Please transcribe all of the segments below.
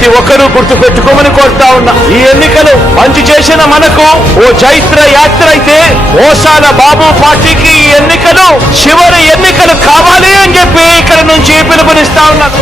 ప్రతి ఒక్కరూ గుర్తు పెట్టుకోమని కోరుతా ఉన్నా. ఈ ఎన్నికలు మంచి చేసిన మనకు ఓ చైత్ర యాత్ర అయితే ఓసాల బాబు పార్టీకి ఈ ఎన్నికలు చివరి ఎన్నికలు కావాలి అని చెప్పి ఇక్కడ నుంచి పిలుపునిస్తా ఉన్నాను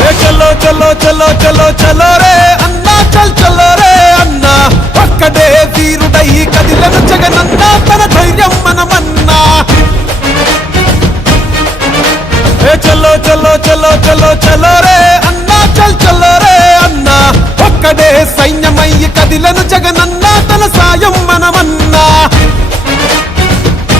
ఏ చల్లో చల్లో చల్లో చల్లో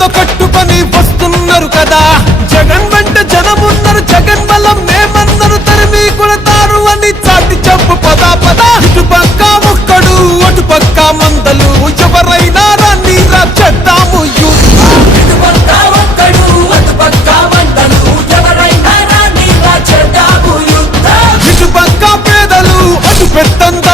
तो कट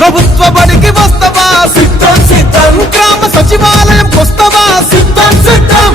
ప్రభుత్వ బడికి వస్తవా? సిద్ధం సిద్ధం. గ్రామ సచివాలయం వస్తవా? సిద్ధం సిద్ధం.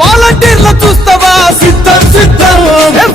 వాలంటీర్లు చూస్తావా? సిద్ధం సిద్ధం.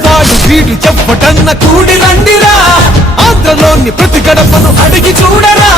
వాడు వీడు చెప్పటన్న కూడి రండిరా. ఆంధ్రలోని ప్రతి గడపను అడిగి చూడరా.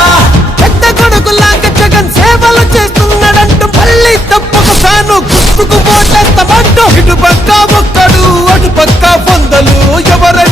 పెద్ద కొడుకులాగా జగన్ సేవలు చేస్తున్నాడంటూ మళ్ళీ తప్పక తాను గుర్తుకు పోటేస్తామంటూ ఇటు పక్క ఒక్కడు అటు పక్క పొందలు ఎవరండి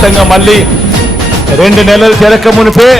ఖచ్చితంగా మళ్ళీ రెండు నెలలు తిరక మునిపే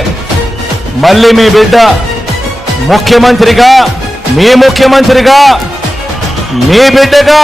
మళ్ళీ మీ బిడ్డ ముఖ్యమంత్రిగా మీ ముఖ్యమంత్రిగా మీ బిడ్డగా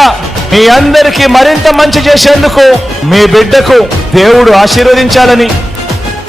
మీ అందరికీ మరింత మంచి చేసేందుకు మీ బిడ్డకు దేవుడు ఆశీర్వదించాలని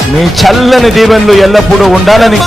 మీ చల్లని దీవెనలు ఎల్లప్పుడూ ఉండాలని.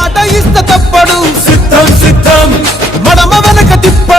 తప్పడు. సిద్ధం సిద్ధం. మనమ వెనక తిప్ప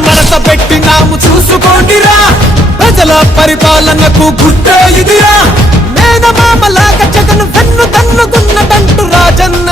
మనస పెట్టినాము చూసుకోండిరా. ప్రజల పరిపాలనకు గుడ్డే ఇదిరా. మేనమామలాగా జగన్ వెన్ను తన్నుకున్నదంటూ రాజన్న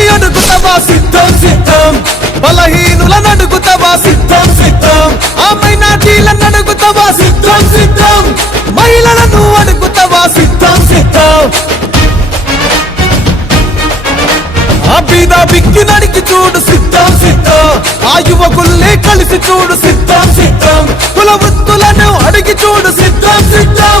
ఆ కలిసి చూడు సిద్ధం సిద్ధం. కుల వృత్తులను అడిగి చూడు సిద్ధం సిద్ధం.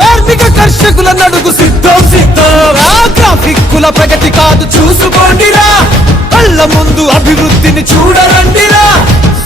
కార్మిక కర్షకుల నడుగు సిద్ధం సిద్ధం. ఆ గ్రాఫిక్ కుల ప్రగతి కాదు చూసుకోండిరా కళ్ళ ముందు అభివృద్ధిని చూడరండిరా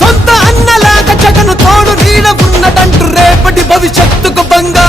సొంత అన్నలాగా జగను తోడు నీడ ఉన్నదంటూ రేపటి భవిష్యత్తుకు బంగారు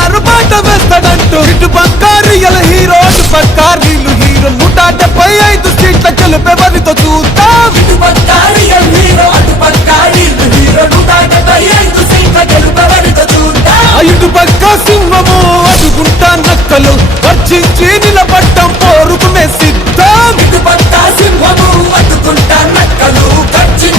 అటుపక్క సింహము అడుగుంటా నక్కలు వర్జించి నిలబడ్డం పోరుకునే సిద్ధం. ఇటుపక్క